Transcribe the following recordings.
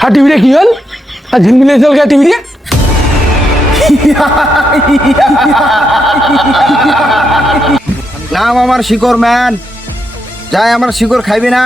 হ্যাঁ টিভিটা কি হল আর ঝিলমিলে চল গা টিভিটা নাম আমার শিকর ম্যান যাই আমার শিকর খাইবে না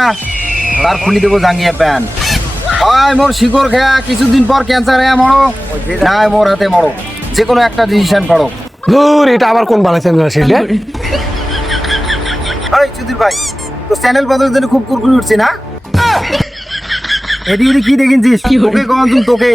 তার খুলি দেবো জাঙ্গিয়া প্যান। হয় মোর শিকর খেয়া কিছুদিন পর ক্যান্সার হয়ে মরো। না মোর হাতে মরো। যে কোনো একটা ডিসিশন করো। ধুর এটা আবার কোন বানাইছেন না সেটা এই সুধীর ভাই তো চ্যানেল বদলের জন্য খুব কুরকুরি উঠছে না? এদিকে কি দেখিনছিস? তোকে কখন তুমি তোকে।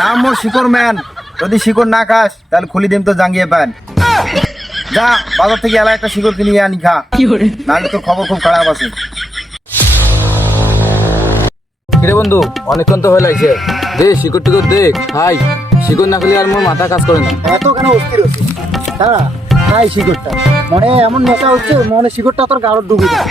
নাম মোর শিকর ম্যান। যদি শিকর না খাস তাহলে খুলি দিম তো জাঙ্গিয়ে প্যান। যা বাজার থেকে এলা একটা শিকর কিনে আনি খা। নাহলে তোর খবর খুব খারাপ আছে। কিরে বন্ধু অনেকক্ষণ তো হয়ে লাগছে। দে শিকড় টিকর দেখ হাই শিকড় না খেলে আর মোর মাথা কাজ করে না। এত কেন অস্থির হচ্ছে দাঁড়া খাই শিকড়টা। মনে এমন নেশা হচ্ছে মনে শিকড়টা তোর গাড়র ডুবি যায়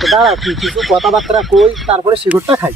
তো দাঁড়া তুই কিছু কথাবার্তা কই তারপরে শিকড়টা খাই।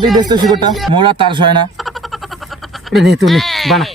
তাড়াতাড়ি দেশ তো শিকড়টা মোর তার সয় না। এটা নে তুই বানা।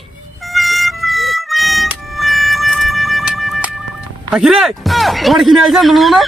কি রে তোমার কিনে না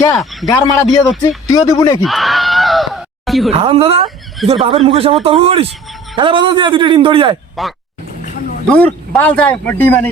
ক্যা গার মারা দিয়ে দিচ্ছি তুইও দিবু নাকি? হারাম দাদা তোর বাপের মুখের সামনে তর্ক করিস? খেলা বাদল দিয়ে দুটো ডিম ধরি যায় দূর বাল যায় ডিম আনি।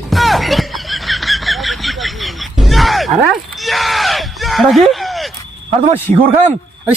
আরে? এটা কি আর তোমার শিকড় খান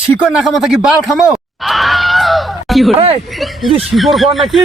শিকড় না খামো থাকি বাল খামো। তুই যে শিকড় খাওয়ার নাকি?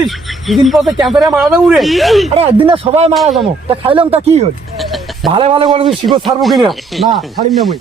দুদিন পথে ক্যান্সারে মারা যাব রে। আরে একদিন না সবাই মারা যাব। তা খাইলাম তা কি হল? ভালো ভালো বলে তুই শিকড় ছাড়বো কিনা না? ছাড়িম না মুই।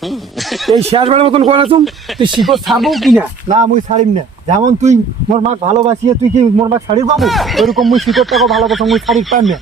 এই শেষ বেড়ার মতন করে আছুম তুই শিকড় ছাড়বো কিনা না? মুই ছাড়িম না। যেমন তুই মোর মাক ভালোবাসিয়ে তুই কি মোর মাক ছাড়ির পাবো ওইরকম মুই শিকড়টাকে ভালোবাসা মুই ছাড়ির পার না।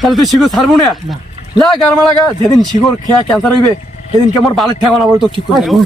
তাহলে তুই শিকড় ছাড়বো না? গার মারা গা যেদিন শিকড় খেয়া ক্যান্সার হইবে সেদিন আমার বালের ঠেকানো বলে তো ঠিক করে শুন,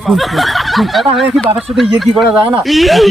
হয়ে কি বাবার সাথে ইয়ে কি করা যায় না?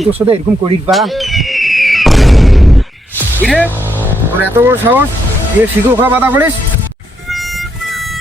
তোর সাথে এরকম করিস কিরে? তোর এত বড় সাহস? তুই শিকড় খাওয়া বাধা করিস?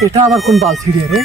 এটা আবার কোন বাল ছিড়ে রে?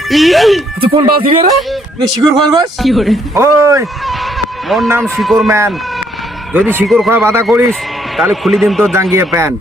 তুই কোন বাল ছিড়ে রে? তুই শিকড় খাওয়ার বস। ওই মোর নাম শিকর ম্যান। যদি শিকড় খাওয়া বাধা করিস তাহলে খুলি দিম তোর জাঙ্গিয়ে প্যান।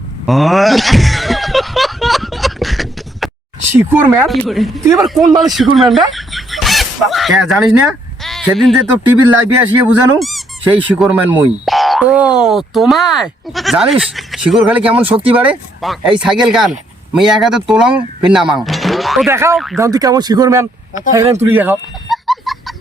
শিকড় ম্যান তুই এবার কোন বালের শিকড় ম্যান রে? হ্যাঁ জানিস না? সেদিন যে তোর টিভির লাইভে আসিয়ে বুঝানো সেই শিকর ম্যান মই। ও তোমায়? জানিস শিকড় খালি কেমন শক্তি বাড়ে? এই সাইকেল কান মেয়ে এক হাতে তোলং ফির নামাং। ও দেখাও জান তুই কেমন শিকড় ম্যান সাইকেল তুলি দেখাও।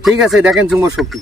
ঠিক আছে দেখেন চুম্বর শক্তি।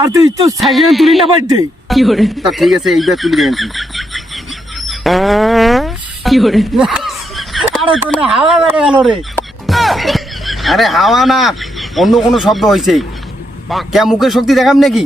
আর তুই তো সাইকেল তুলি না বাড়তে। তা ঠিক আছে এইবার তুলি দেখেন আরে হাওয়া বেড়ে গেল রে। আরে হাওয়া না অন্য কোনো শব্দ হয়েছে কে মুখের শক্তি দেখাম নাকি?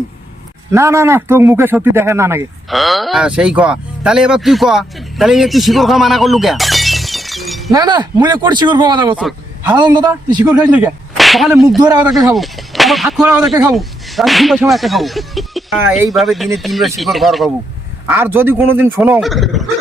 না না না তোর মুখে সত্যি দেখে না নাকি। হ্যাঁ সেই ক। তাহলে এবার তুই ক। তাহলে একটু শিকড় খাওয়া মানা করলু কে? না না মুই কোন শিকড় খাওয়া কথা বলছো হারাম দাদা তুই শিকড় খাইস নাকি? সকালে মুখ ধরে একটা খাব। আবার ভাত আবার একটা খাব। রাতে ঘুমার সময় একটা খাব। হ্যাঁ এইভাবে দিনে তিনবার শিকড় ঘর করব। আর যদি কোনোদিন শোনো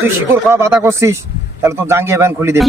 তুই শিকড় খাওয়া বাধা করছিস তাহলে তোর জাঙ্গিয়ে ব্যান খুলি দেবে।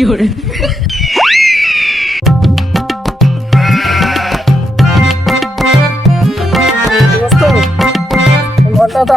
তো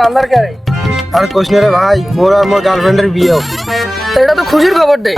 আর রে ভাই মোর আর মোর গার্লফ্রেন্ডের বিয়ে এটা তো খুশির খবর দে।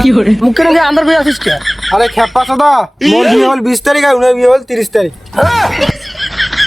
মুখের মুখে আন্দার পেয়ে আসিস কে? আরে খেপা সদা মোর বিয়ে হল বিশ তারিখ আর উনার বিয়ে হল তিরিশ তারিখ।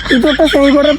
তুই তো একটা করে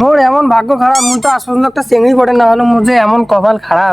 মোর এমন ভাগ্য খারাপ মুই তো আজ পর্যন্ত একটা চেঙ্গি করে না হলো মোর যে এমন কপাল খারাপ।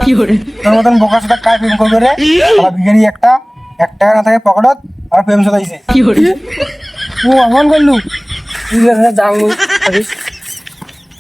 তোর মতন বোকা সদা কায় প্রেম করবে রে? আর ভিখারি একটা এক টাকা না থাকে পকেটত আর প্রেম সদাইছে। ও এমন করলু? তুই।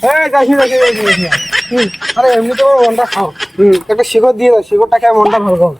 এই যাইছি যাইছি যাইছি যাইছি। আরে এমনি তো মনটা খাও একটা শিকড় দিয়ে দাও শিকড়টা খেয়ে মনটা ভালো খাও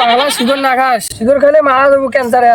পাগলা শিকড় না খাস। শিকড় খেলে মারা যাব ক্যান্সারে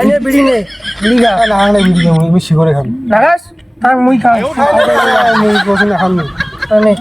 আইনে বিড়ি নে বিড়ি খা। না না বিড়ি দেবো আমি শিকড়ে খাব। না খাস? থাক মুই খাই তাহলে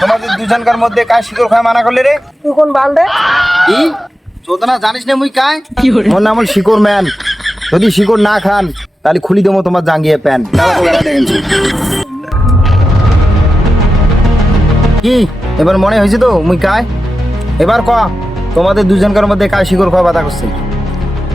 তোমাদের দুজনকার মধ্যে কায় শিকড় খাওয়া মানা করলে রে? তুই কোন বাল দে? কি? চোদনা জানিস না মুই কায় মোর নাম হল শিকড় ম্যান। যদি শিকড় না খান তাহলে খুলি দেবো তোমার জাঙ্গিয়ে প্যান। কি? এবার মনে হয়েছে তো মুই কায়? এবার ক তোমাদের দুজনকার মধ্যে কায় শিকড় খাওয়া বাধা করছে?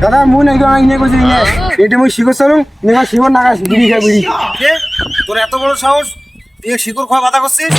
দাদা মুই নাকি অনেক ইয়ে করছি ইয়ে। এটা মুই শিকড় চালুম নিকা শিকড় নাগা বিড়ি খাই বিড়ি। তোর এত বড় সাহস? তুই শিকড় খাওয়া বাধা করছিস?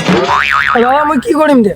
দাদা মুই কি করিম দে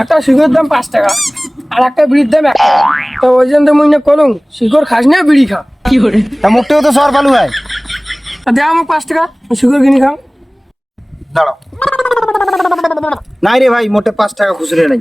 একটা শিকড়ের দাম পাঁচ টাকা আর একটা বিড়ির দাম এক টাকা। তো ওই জন্য তো মুই না কলুম শিকড় খাস না বিড়ি খা। কি করে তা মুখটাও তো সর পালু হয়। তা দেওয়া আমাকে পাঁচ টাকা শিকড় কিনে খাম। দাঁড়াও। নাই রে ভাই মোটে পাঁচ টাকা খুচরে নাই।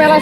মেলা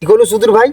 কি করল সুধীর ভাই?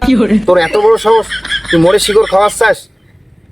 তোর এত বড় সাহস তুই মোরে শিকড় খাওয়ার চাস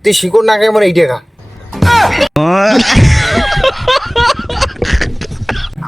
তুই শিকড় না খেয়ে মনে এইটে খা।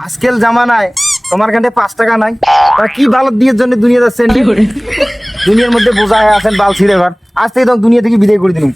আজকাল জামানায় তোমার কাছে পাঁচ টাকা নাই। তা কি ভালো দিয়ে জন্য দুনিয়া যাচ্ছেন দুনিয়ার মধ্যে বোঝা হয়ে আছেন বাল ছিঁড়ে এবার। আজ থেকে তখন দুনিয়া থেকে বিদায় করে দিলাম।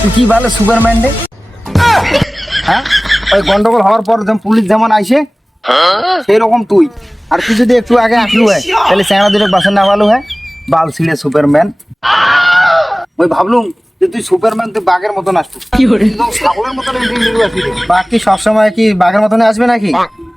তুই কি ভালো সুপারম্যান রে? হ্যাঁ? ওই গন্ডগোল হওয়ার পর পুলিশ যেমন আইসে সেই রকম তুই। আর তুই যদি একটু আগে আসলু হয়, তাহলে চেহারা দুটো বাসন না ভালো হয়? বাল ছিঁড়ে সুপারম্যান। ওই ভাবলুম যে তুই সুপারম্যান তুই বাঘের মতন আসতো ছাগলের। বাঘ কি সবসময় কি বাঘের মতন আসবে নাকি?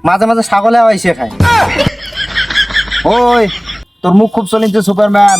মাঝে মাঝে ছাগলে আইসে খায়। ওই তোর মুখ খুব চলিন সুপারম্যান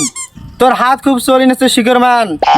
তোর হাত খুব চলিন তুই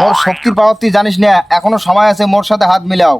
মোর শক্তির পাওয়ার তুই জানিস না এখনও সময় আছে মোর সাথে হাত মিলাও।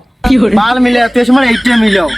মাল মিলে তুই সময় এইটা মিলাও।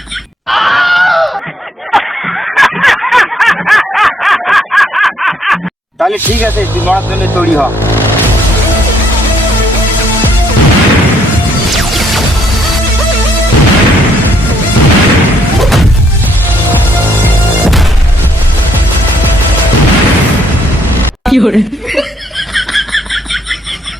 তাহলে ঠিক আছে তুই মরার জন্য তৈরি হ।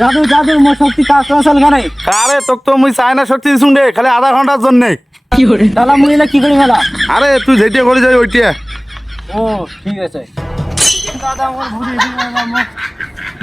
জাদু জাদু মোর শক্তি কাজ চলাচল করে আরে তোক তো মুই চাই না শক্তি দিছুন রে খালি আধা ঘণ্টার জন্য। দাদা মুই এলা কি করি মেলা আরে তুই যেটিয়া করে যাই ওইটিয়া ও ঠিক আছে।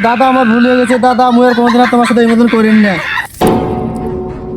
দাদা আমার ভুল হয়ে গেছে দাদা মুই আর কোনোদিন তোমার সাথে এই মতন করিনি। না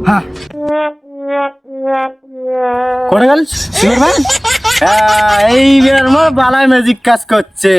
হ্যাঁ। করে গেল? সুপারম্যান এইবার মোর বালায় ম্যাজিক কাজ করছে।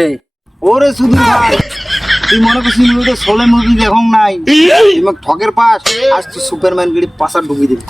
ওরে সুধীর ভাই তুই মনে করছিস মুভি তো সোলে মুভি দেখং নাই? তুই ঠকের পাস আজ তুই সুপারম্যান গিরি পাশা ঢুকি দিবি।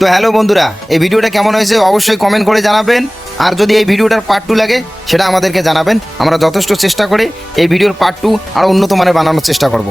তো হ্যালো বন্ধুরা এই ভিডিওটা কেমন হয়েছে অবশ্যই কমেন্ট করে জানাবেন। আর যদি এই ভিডিওটার পার্ট টু লাগে, সেটা আমাদেরকে জানাবেন। আমরা যথেষ্ট চেষ্টা করে এই ভিডিওর পার্ট টু আরও উন্নত মানের বানানোর চেষ্টা করব।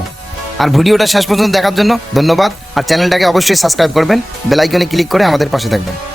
আর ভিডিওটা শেষ পর্যন্ত দেখার জন্য ধন্যবাদ। আর চ্যানেলটাকে অবশ্যই সাবস্ক্রাইব করবেন। বেলাইকনে ক্লিক করে আমাদের পাশে থাকবেন।